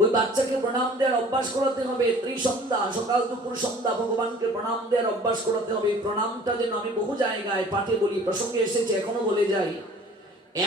ওই বাচ্চাকে প্রণাম দেওয়ার অভ্যাস করাতে হবে ত্রিসন্ধ্যা সকাল দুপুর সন্ধ্যা ভগবানকে প্রণাম দেওয়ার অভ্যাস করাতে হবে। প্রণামটা যেন আমি বহু জায়গায় পাঠে বলি প্রসঙ্গে এসেছে এখনও বলে যাই।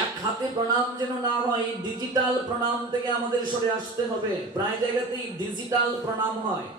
এক হাতে প্রণাম যেন না হয় ডিজিটাল প্রণাম থেকে আমাদের সরে আসতে হবে। প্রায় জায়গাতেই ডিজিটাল প্রণাম হয়।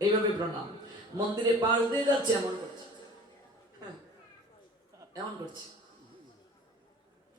এইভাবে প্রণাম। মন্দিরে পাশ দিয়ে যাচ্ছে এমন করছে। হ্যাঁ, এমন করছে।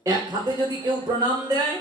এক হাতে যদি কেউ প্রণাম দেয়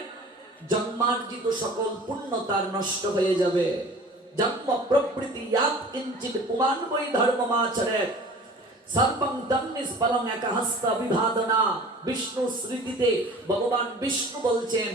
জন্মার্জিত সকল পুণ্য তার নষ্ট হয়ে যাবে। জন্ম প্রকৃতি কিঞ্চিত বিষ্ণু স্মৃতিতে ভগবান বিষ্ণু বলছেন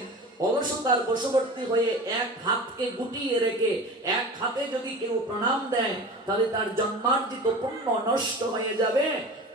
বশবর্তী হয়ে এক হাতকে গুটিয়ে রেখে, এক হাতে যদি কেউ প্রণাম দেয়, তাহলে তার জন্মার্জিত পুণ্য নষ্ট হয়ে যাবে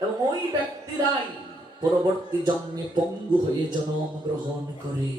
এবং ওই ব্যক্তিরাই পরবর্তী জন্মে পঙ্গু হয়ে জন্ম গ্রহণ করে।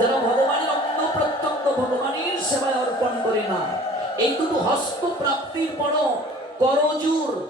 যারা ভগবানের অঙ্গ প্রত্যঙ্গ ভগবানের সেবায় অর্পণ করে না। এইটুকু হস্ত প্রাপ্তির পর করজুর,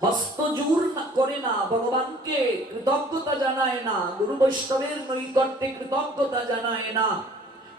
হস্তজুর না- করে না, ভগবানকে কৃতজ্ঞতা জানায় না, গুরু বৈষ্ণবের নৈকট্যে কৃতজ্ঞতা জানায় না।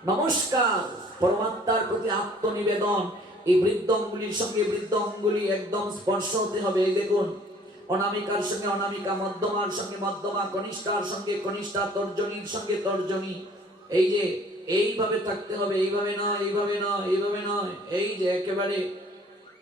নমস্কার, পরমাত্মার প্রতি আত্মনিবেদন। এই বৃদ্ধ অঙ্গুলির সঙ্গে বৃদ্ধ অঙ্গুলি একদম স্পর্শ হতে হবে। এই দেখুন, অনামিকার সঙ্গে অনামিকা, মধ্যমার সঙ্গে মধ্যমা, কনিষ্ঠার সঙ্গে কনিষ্ঠা, তর্জনীর সঙ্গে তর্জনী। এই যে এইভাবে থাকতে হবে, এইভাবে নয় এইভাবে নয় এইভাবে নয়, এই যে একেবারে,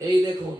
এই দেখুন।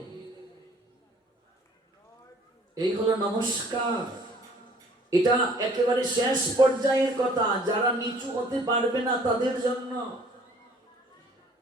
এই হলো নমস্কার। এটা একেবারে শেষ পর্যায়ের কথা। যারা নিচু হতে পারবে না তাদের জন্য,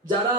যারা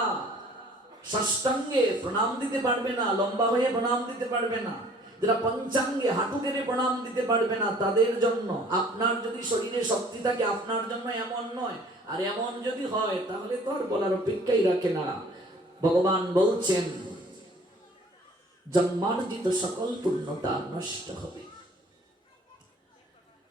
ষষ্ঠাঙ্গে প্রণাম দিতে পারবে না, লম্বা হয়ে প্রণাম দিতে পারবে না যারা পঞ্চাঙ্গে হাঁটু কেটে প্রণাম দিতে পারবে না, তাদের জন্য, আপনার যদি শরীরে শক্তি থাকে, আপনার জন্য এমন নয়। আর এমন যদি হয়, তাহলে তো আর বলার অপেক্ষাই রাখে না। ভগবান বলছেন, জন্মার্জিত সকল পূর্ণতা নষ্ট হবে।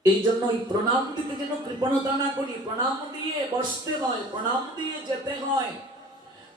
এই জন্য এই প্রণাম দিতে যেন কৃপণতা না করি, প্রণাম দিয়ে বসতে হয়, প্রণাম দিয়ে যেতে হয়।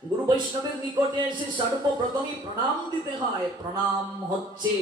গুরু বৈষ্ণবের নিকটে এসে সর্বপ্রথমই প্রণাম দিতে হয় প্রণাম হচ্ছে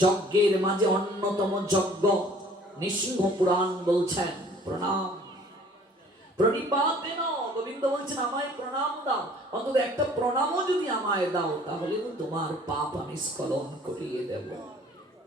যজ্ঞের মাঝে অন্যতম যজ্ঞ নৃসিংহ পুরাণ বলছেন প্রণাম গোবিন্দ বলছেন আমায় প্রণাম দাও অন্তত একটা প্রণামও যদি আমায় দাও তাহলে তোমার পাপ আমি স্খলন করিয়ে দেব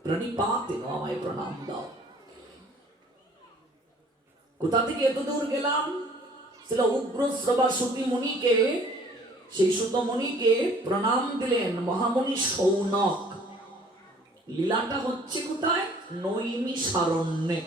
প্রণিপাতেন আমায় প্রণাম দাও কোথা থেকে এত গেলাম ছিল উগ্র শ্রবা সুতি মুনিকে সেই সুত মুনিকে প্রণাম দিলেন মহামণি সৌনক। লীলাটা হচ্ছে কোথায়? নৈমি সারণ্যে।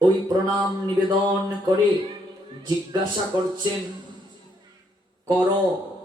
ওই প্রণাম নিবেদন করে জিজ্ঞাসা করছেন, কর,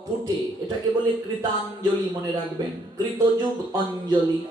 পুটে। এটাকে বলে কৃতাঞ্জলি মনে রাখবেন, কৃতযুগ অঞ্জলি।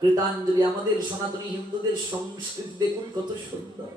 কৃতাঞ্জলি আমাদের সনাতনী হিন্দুদের সংস্কৃতি, দেখুন কত সুন্দর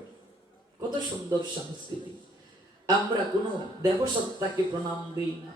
কত সুন্দর সংস্কৃতি। আমরা কোনো দেবসত্তাকে প্রণাম দিই না।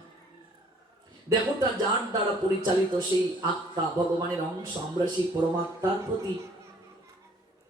দেবতা যার দ্বারা পরিচালিত সেই আত্মা, ভগবানের অংশ, আমরা সেই পরমাত্মার প্রতি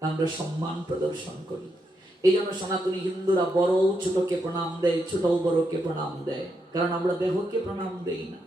আমরা সম্মান প্রদর্শন করি। এই জন্য সনাতনী হিন্দুরা বড় ছোটকে প্রণাম দেয়, ছোট বড়কে প্রণাম দেয়, কারণ আমরা দেহকে প্রণাম দেই না।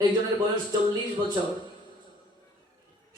একজনের বয়স চল্লিশ বছর,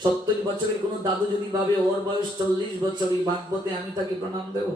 সত্তর বছরের কোনো দাদু যদি ভাবে ওর বয়স চল্লিশ বছর, এই ভাগবতে আমি তাকে প্রণাম দেব?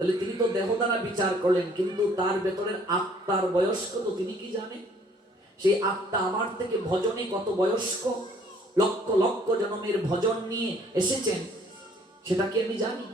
তাহলে তিনি তো দেহ দ্বারা বিচার করলেন, কিন্তু তার ভেতরের আত্মার বয়স্ক কত তিনি কি জানেন সেই আত্মা আমার থেকে ভজনে কত বয়স্ক? লক্ষ লক্ষ জনমের ভজন নিয়ে এসেছেন, সেটা কি আমি জানি?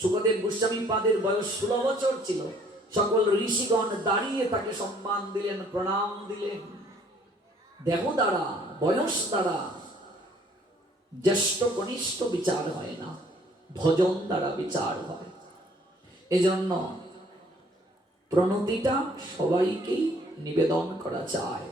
সুখদেব গোস্বামী পাদের বয়স ষোলো বছর ছিল। সকল ঋষিগণ দাঁড়িয়ে তাকে সম্মান দিলেন, প্রণাম দিলেন। দেহ দ্বারা, বয়স দ্বারা জ্যেষ্ঠ কনিষ্ঠ বিচার হয় না, ভজন দ্বারা বিচার হয়। এজন্য প্রণতিটা সবাইকেই নিবেদন করা চায়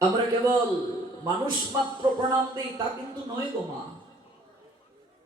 আমরা কেবল মানুষ মাত্র প্রণাম দিই, তা কিন্তু নয় গো মা।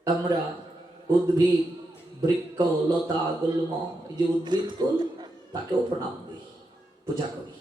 আমরা উদ্ভিদ, বৃক্ষ, লতা, গুল্ম, এই যে উদ্ভিদ কুল, তাকেও প্রণাম দিই, পূজা করি।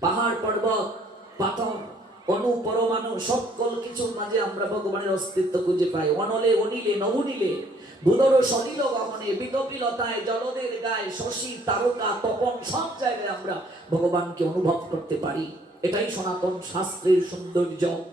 পাহাড়, পর্বত, পাথর, অনু, পরমাণু, সকল কিছুর মাঝে আমরা ভগবানের অস্তিত্ব খুঁজে পাই। অনলে, অনিলে, নবনীলে ভূদর সলিল গহনে বিতপিলতায় জলদের গায়ে শশী, তারকা, তপন, সব জায়গায় আমরা ভগবানকে অনুভব করতে পারি। এটাই সনাতন শাস্ত্রের সৌন্দর্য।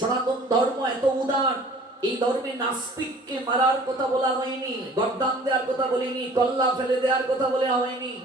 সনাতন ধর্ম এত উদার, এই ধর্মে নাস্তিককে মারার কথা বলা হয়নি, গর্দান দেওয়ার কথা বলিনি, কল্লা ফেলে দেওয়ার কথা বলা হয়নি।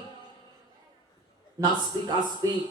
নাস্তিক, আস্তিক,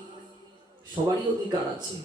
সবারই অধিকার আছে।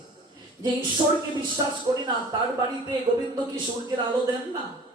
যে ঈশ্বরকে বিশ্বাস করি না, তার বাড়িতে গোবিন্দ কি সূর্যের আলো দেন না।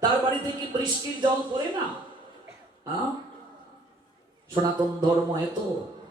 তার বাড়িতে কি বৃষ্টির জল পড়ে না? সনাতন ধর্ম এত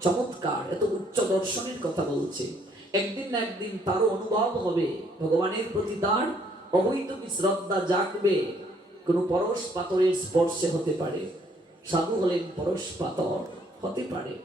চমৎকার, এত উচ্চ দর্শনের কথা বলছে। একদিন না একদিন তারও অনুভব হবে। ভগবানের প্রতি তার অবৈধ কি শ্রদ্ধা জাগবে। কোনো পরশ পাথরের স্পর্শে হতে পারে। সাধু হলেন পরশ পাথর, হতে পারে।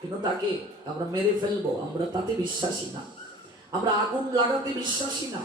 কিন্তু তাকে আমরা মেরে ফেলব, আমরা তাতে বিশ্বাসী না। আমরা আগুন লাগাতে বিশ্বাসী না।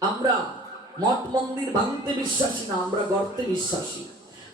আমরা মঠ মন্দির ভাঙতে বিশ্বাসী না, আমরা গর্তে বিশ্বাসী।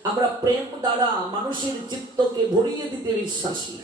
আমরা প্রেম দ্বারা মানুষের চিত্তকে ভরিয়ে দিতে বিশ্বাসী।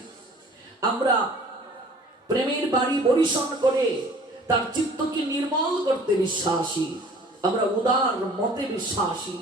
আমরা প্রেমের বাড়ি পরিশন করে তার চিত্তকে নির্মল করতে বিশ্বাসী। আমরা উদার মতে বিশ্বাসী।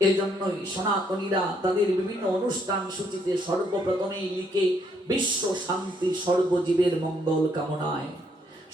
এই জন্যই সনাতনীরা তাদের বিভিন্ন অনুষ্ঠান সূচিতে সর্বপ্রথমেই লিখে বিশ্ব শান্তি সর্বজীবের মঙ্গল কামনায়।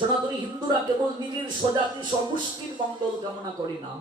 সনাতনী হিন্দুরা কেবল নিজের স্বজাতি সমষ্টির মঙ্গল কামনা করে না।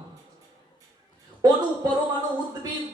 অনু পরমাণু উদ্ভিদ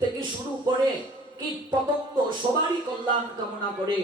থেকে শুরু করে কীট পতঙ্গ সবারই কল্যাণ কামনা করে।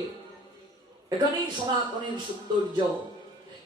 এখানেই সনাতনের সৌন্দর্য,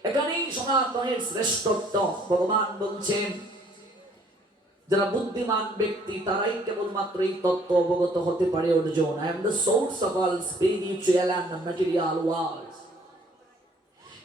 এখানেই সনাতনের শ্রেষ্ঠত্ব। ভগবান বলছেন, যারা বুদ্ধিমান ব্যক্তি, তারাই কেবলমাত্র এই তত্ত্ব অবগত হতে পারে Arjun. I am the source of all spiritual and material worlds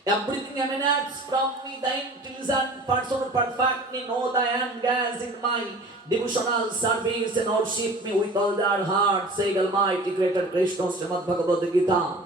Everything emanates from me, the tills and perfect perfectly know the hand gas in my devotional service and worship me with all their heart, Say, Almighty Creator Krishna Srimad Bhagavad Gita.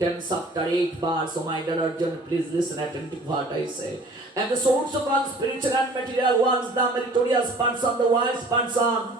10 chapter 8 bars. oh my dear Arjun, please listen attentive what I say. And the source of all spiritual and material ones, the meritorious person, the wise person,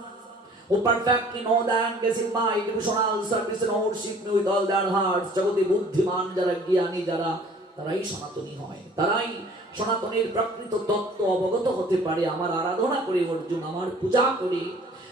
who perfectly know the angles in my devotional service and worship me with all their hearts. Jagati Buddhiman Jara Gyani Jara তারাই সনাতনী হয়। তারাই সনাতনের প্রকৃত তত্ত্ব অবগত হতে পারে। আমার আরাধনা করে অর্জুন, আমার পূজা করে,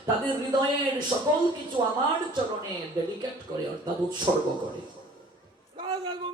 তাদের হৃদয়ের সকল কিছু আমার চরণে ডেডিকেট করে, অর্থাৎ উৎসর্গ করে।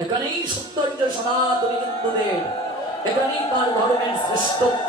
এখানেই সৌন্দর্য সনাতনী হিন্দুদের, এখানেই তার ধর্মের শ্রেষ্ঠত্ব।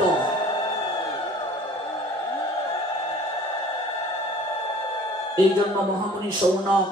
এই জন্য মহামণি সৌনক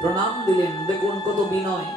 প্রণাম দিলেন। দেখুন কত বিনয়।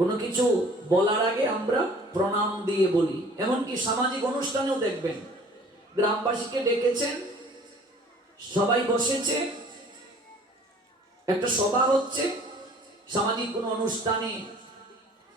কোনো কিছু বলার আগে আমরা প্রণাম দিয়ে বলি। এমনকি সামাজিক অনুষ্ঠানেও দেখবেন, গ্রামবাসীকে ডেকেছেন, সবাই বসেছে, একটা সভা হচ্ছে, সামাজিক কোনো অনুষ্ঠানে,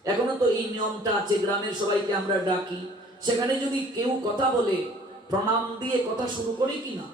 এখনও তো এই নিয়মটা আছে, গ্রামের সবাইকে আমরা ডাকি। সেখানে যদি কেউ কথা বলে, প্রণাম দিয়ে কথা শুরু করে কিনা?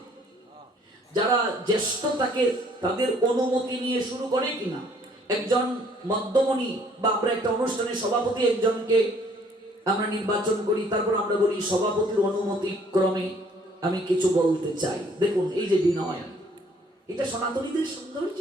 যারা জ্যেষ্ঠ তাকে তাদের অনুমতি নিয়ে শুরু করে কিনা? একজন মধ্যমণি বা আমরা একটা অনুষ্ঠানের সভাপতি একজনকে আমরা নির্বাচন করি, তারপর আমরা বলি সভাপতির অনুমতি ক্রমে আমি কিছু বলতে চাই। দেখুন, এই যে বিনয়, এটা সনাতনীদের সৌন্দর্য।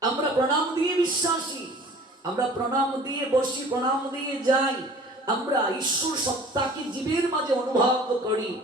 আমরা প্রণাম দিয়ে বিশ্বাসী, আমরা প্রণাম দিয়ে বসি, প্রণাম দিয়ে যাই। আমরা ঈশ্বর সত্তাকে জীবের মাঝে অনুভব করি।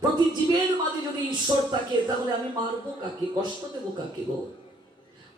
প্রতি জীবের মাঝে যদি ঈশ্বর থাকে, তাহলে আমি মারবো কাকে? কষ্ট দেবো কাকে গো?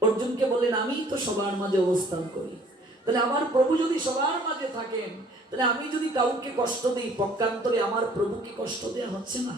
অর্জুনকে বললেন, আমি তো সবার মাঝে অবস্থান করি। তাহলে আমার প্রভু যদি সবার মাঝে থাকেন, তাহলে আমি যদি কাউকে কষ্ট দিই, পক্ষান্তরে আমার প্রভুকে কষ্ট দেওয়া হচ্ছে না।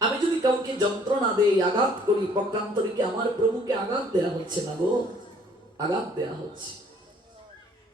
আমি যদি কাউকে যন্ত্রণা দেই, আঘাত করি, পক্ষান্তরে কি আমার প্রভুকে আঘাত দেয়া হচ্ছে না গো? আঘাত দেয়া হচ্ছে।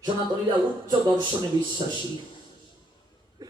সনাতনীরা উচ্চ দর্শনে বিশ্বাসী।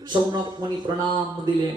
সৌনকমণি প্রণাম দিলেন।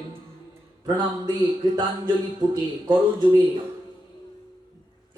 প্রণাম দিয়ে কৃতাঞ্জলি পুটে কর জুড়ে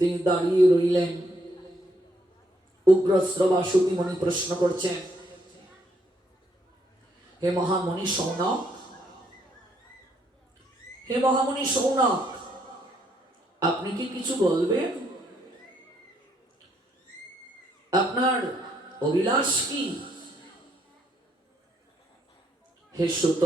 তিনি দাঁড়িয়ে রইলেন। উগ্র শ্রবা সুতিমণি প্রশ্ন করছেন, হে মহামণি সৌনক, হে মহামণি সৌনক, আপনি কি কিছু বলবেন? আপনার অভিলাষ কি? হে সুত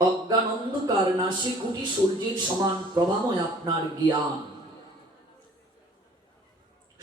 অজ্ঞান অন্ধকার নাশি কুটি সূর্যের সমান প্রভাময় আপনার জ্ঞান।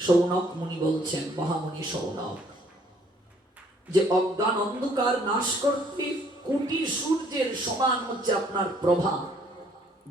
সৌনক মুনি বলছেন, মহামুনি সৌনক, যে অজ্ঞান অন্ধকার নাশ করতে কোটি সূর্যের সমান হচ্ছে আপনার প্রভা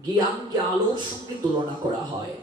জ্ঞানকে আলোর সঙ্গে তুলনা করা হয়।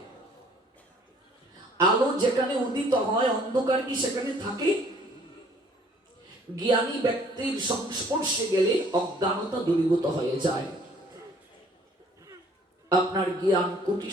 আলো যেখানে উদিত হয়, অন্ধকার কি সেখানে থাকে? জ্ঞানী ব্যক্তির সংস্পর্শে গেলে অজ্ঞানতা দূরীভূত হয়ে যায়। আপনার জ্ঞান কোটি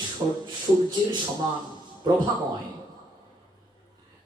সূর্যের সমান প্রভাময়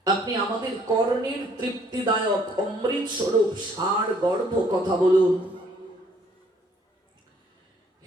আপনি আমাদের কর্ণের তৃপ্তিদায়ক অমৃত স্বরূপ সার গর্ভ কথা বলুন।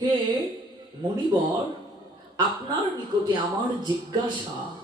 হে মণিবর আপনার নিকটে আমার জিজ্ঞাসা।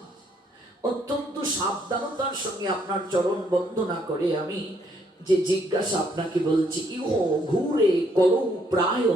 অত্যন্ত সাবধানতার সঙ্গে আপনার চরণ বন্দনা করে আমি যে জিজ্ঞাসা আপনাকে বলছি, ইহ ঘুরে করৌ প্রায়।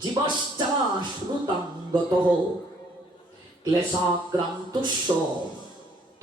জীবাশ্চা শ্রুতাঙ্গত ক্লেশাক্রান্তস্য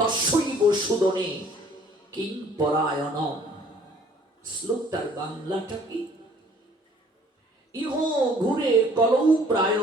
তস্যৈব সুদনে কিং পরায়ণ শ্লোকটার বাংলাটা কি? ইহ ঘুরে কলৌ প্রায়,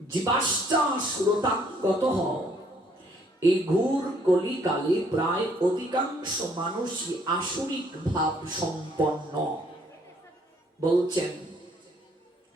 জীবাশ্চা শ্রোতাঙ্গত এই ঘুর কলিকালে প্রায় অধিকাংশ মানুষই আসরিক ভাব সম্পন্ন। বলছেন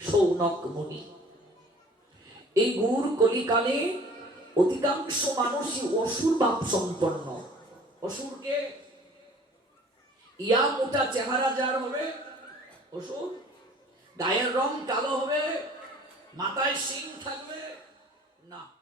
সৌনক মুনি এই ঘুর কলিকালে অধিকাংশ মানুষই অসুর ভাব সম্পন্ন। অসুরকে ইয়া মোটা চেহারা যার হবে, অসুর। গায়ের রং কালো হবে, মাথায় শিং থাকবে, না।